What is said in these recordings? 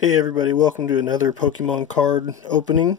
Hey everybody, welcome to another Pokemon card opening.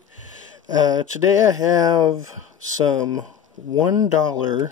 Uh, today I have some $1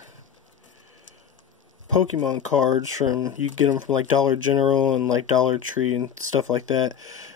Pokemon cards from, you get them from like Dollar General and like Dollar Tree and stuff like that.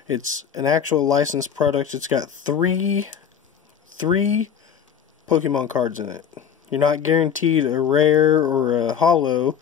It's an actual licensed product. It's got three, three Pokemon cards in it. You're not guaranteed a rare or a holo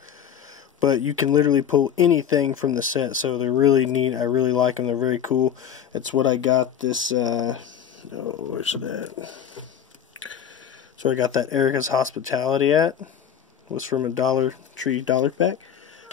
but you can literally pull anything from the set so they're really neat. I really like them they're very cool. That's what I got this uh, oh where's it at so I got that Erika's Hospitality at. Was from a Dollar Tree Dollar Pack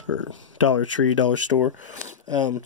or Dollar Tree Dollar Store. Um,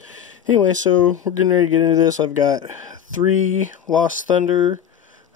anyway so we're getting ready to get into this. I've got three Lost Thunder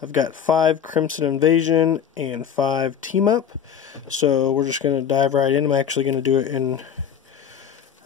I've got five Crimson Invasion and five Team Up. So we're just going to dive right in. I'm actually going to do it in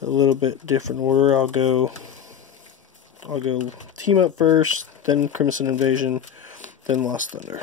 a little bit different order. I'll go I'll go Team Up first, then Crimson Invasion, then Lost Thunder.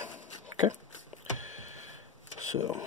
Okay? So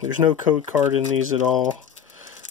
there's no code card in these at all.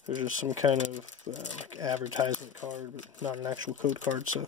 There's just some kind of uh, like advertisement card, but not an actual code card. So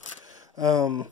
um,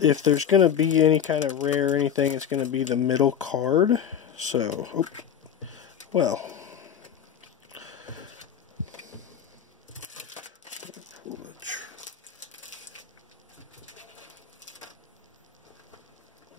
if there's going to be any kind of rare or anything, it's going to be the middle card. So, well.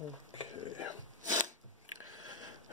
Okay.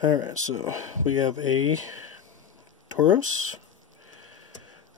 Alright, so we have a Tauros,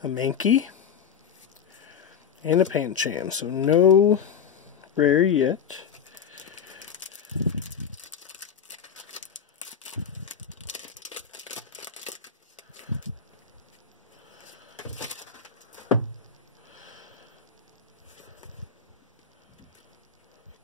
a Mankey, and a Pancham. So no rare yet.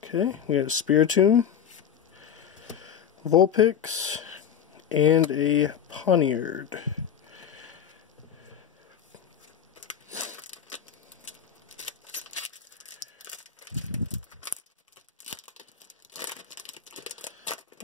Okay, we have a Spiritomb, Vulpix, and a Pawniard.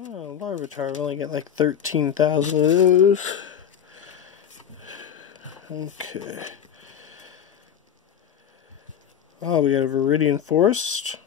Oh, Larvitar, we only get like 13,000 of those. Okay. Oh, we got a Viridian Forest,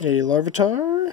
a Larvitar,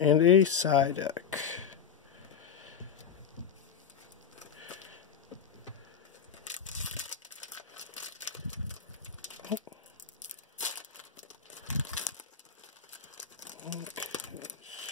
and a Psyduck.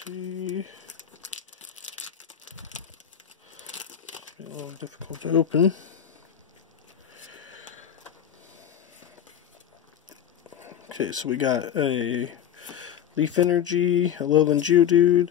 see. It's a to open. Okay, so we got a Leaf Energy, a Alolan Geodude,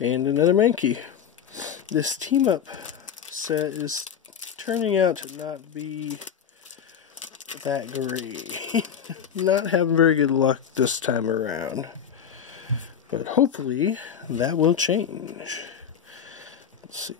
and another Mankey. This team up set is turning out to not be that great. not having very good luck this time around. But hopefully that will change. Let's see.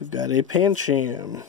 We've got a Pancham,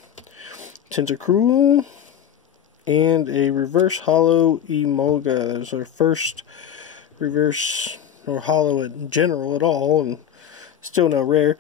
Tentacruel, and a reverse Holo Emolga. That's our first reverse or Holo in general at all, and still no rare.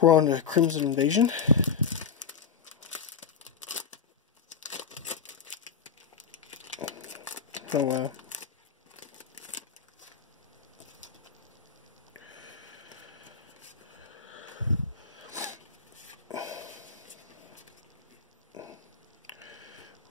We're on to Crimson Invasion. Oh wow.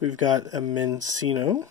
We've got a Minccino,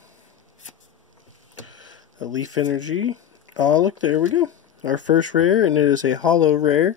a Leaf Energy. Oh, look, there we go. Our first rare, and it is a holo rare.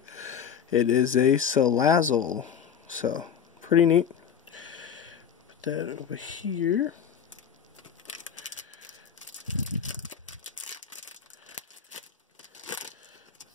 It is a Salazzle. So, pretty neat. Put that over here.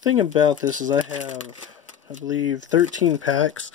thing about this is I have, I believe, 13 packs.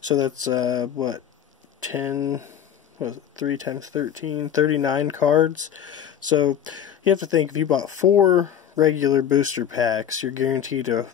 So that's, uh, what, 10, was it, 3 times 13, 39 cards. So you have to think if you bought four regular booster packs, you're guaranteed a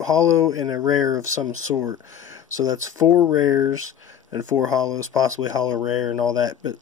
holo and a rare of some sort. So that's four rares and four holos, possibly holo rare and all that, but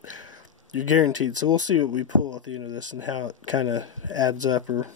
you're guaranteed. So we'll see what we pull at the end of this and how it kind of adds up. Or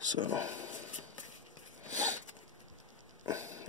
so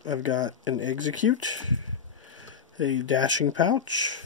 I've got an Exeggcute, a dashing pouch,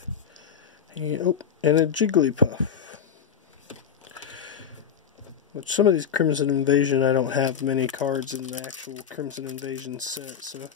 And, oh, and a Jigglypuff. Which some of these Crimson Invasion, I don't have many cards in the actual Crimson Invasion set, so...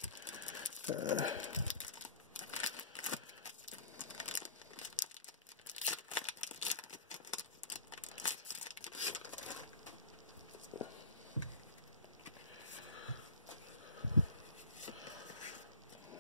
Uh,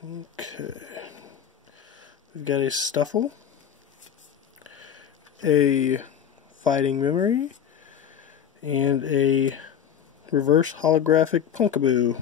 Okay. We've got a Stufful, a Fighting Memory, and a reverse holographic Pumpkaboo.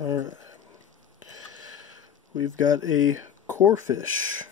Alright. We've got a Corphish,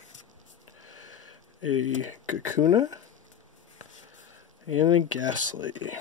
a Kakuna, and a Gastly.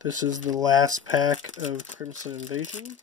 This is the last pack of Crimson Invasion.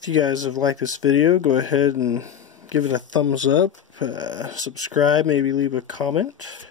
If you guys have liked this video, go ahead and give it a thumbs up, uh, subscribe, maybe leave a comment.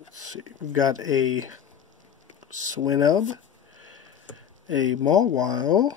Let's see, we've got a Swinub, a Mawile,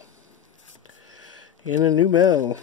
and a Numel.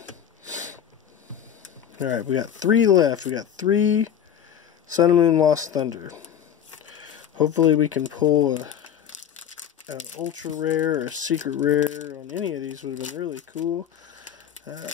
Alright, we got three left. We got three Sun Moon Lost Thunder. Hopefully we can pull a, an ultra rare or a secret rare on any of these would have been really cool. Uh,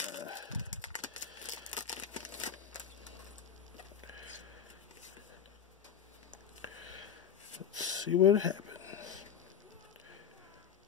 let's see what happens.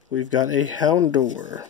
We've got a Houndour,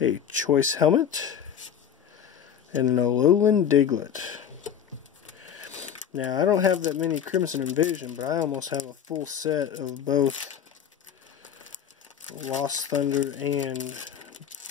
a Choice Helmet, and an Alolan Diglett. Now, I don't have that many Crimson Invasion, but I almost have a full set of both Lost Thunder and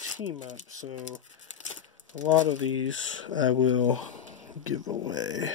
Team Up, so a lot of these I will give away.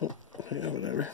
Oh, yeah, whatever.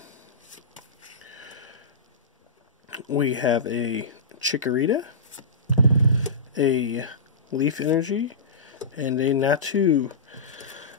We have a Chikorita, a Leaf Energy, and a Natu.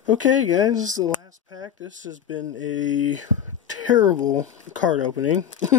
Okay, guys, this is the last pack. This has been a terrible card opening.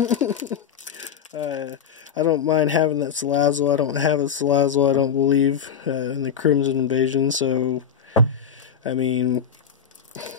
uh, I don't mind having that Salazzle. I don't have a Salazzle, I don't believe, uh, in the Crimson Invasion, so, I mean,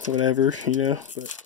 whatever, you know, but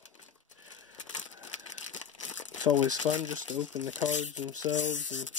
it's always fun just to open the cards themselves, and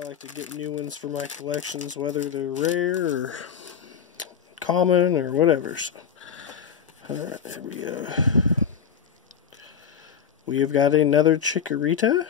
I like to get new ones for my collections, whether they're rare or common or whatever. So, alright, here we go. We have got another Chikorita.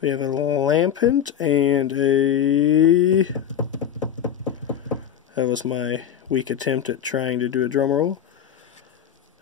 We have a Lampent and a... That was my weak attempt at trying to do a drum roll.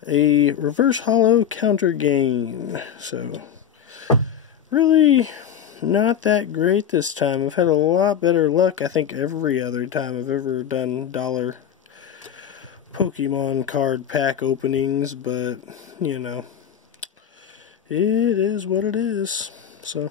A reverse holo counter gain. So, really not that great this time. I've had a lot better luck, I think, every other time I've ever done dollar Pokemon card pack openings, but, you know, it is what it is. So,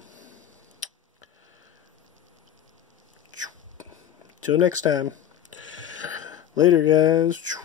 till next time. Later, guys.